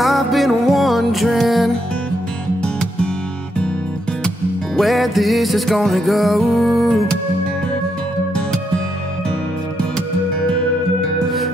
I've been wondering where this is gonna go.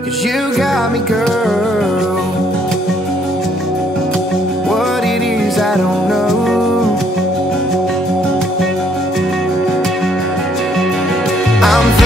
Cause you got me, girl. What it is, I don't know. I'm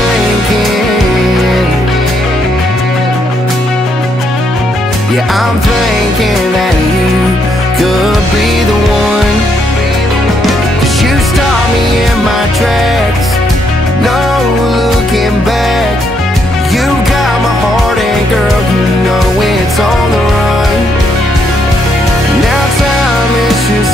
yeah, I'm thinking that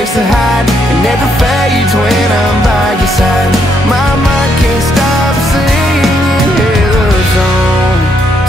place to hide. It never fades when I'm by your side. My mind can't stop singing hey song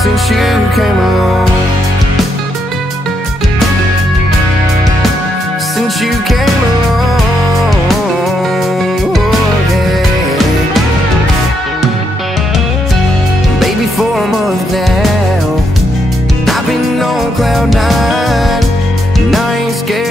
since you came along. Since you came along, oh, yeah. Baby, for a month now, I've been on cloud nine. And I ain't scared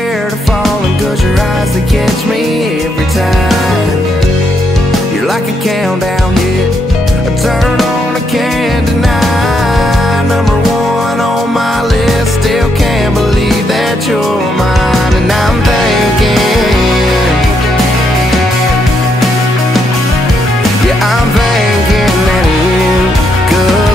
cause your eyes, to catch me every time. You're like a countdown hit, a turn on, I can't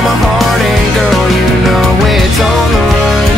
got my heart, and girl, you know it's on the run.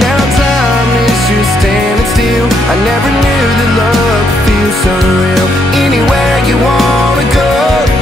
Now time is just standing still. I never knew that love feels so real. Anywhere you wanna go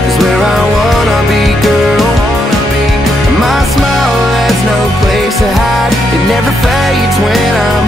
is where I wanna be, girl. My smile has no place to hide. It never fades when I'm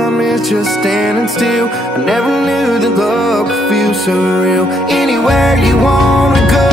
time is just standing still. I never knew that love could feel so real. Anywhere you wanna go